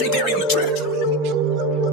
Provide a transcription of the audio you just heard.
Stay Berry on the track.